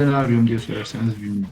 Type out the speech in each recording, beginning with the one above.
ne arıyorum diye sorarsanız bilmiyorum.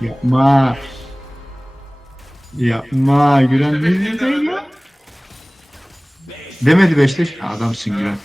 Yapma. Yapma. Gülen bizi değil ya. Demedi Beşteş. Adamsın Gülen.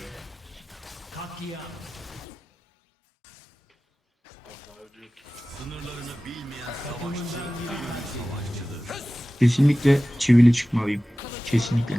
Kesinlikle çivili çıkmalıyım. Kesinlikle.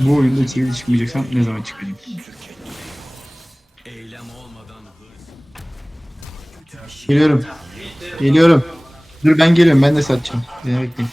Bu oyunda çivili çıkmayacaksam ne zaman çıkacağım? Geliyorum. Geliyorum. Dur ben geliyorum. Ben de satacağım. Beni bekleyin.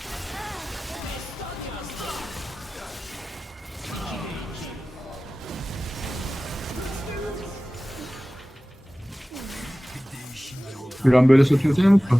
Bir an böyle satıyorsa ne mutlu.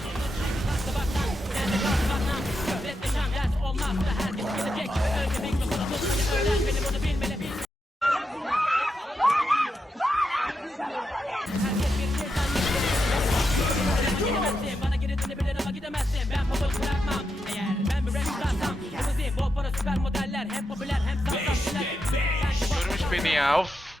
Beni ya of.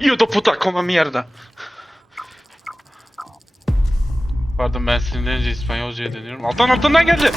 Io do puta come mierda. Pardon ben sinirlenince İspanyolcaya dönüyorum. Alttan altından geldi.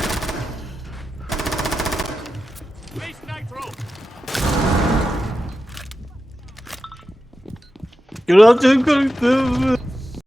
Kral çok korktum.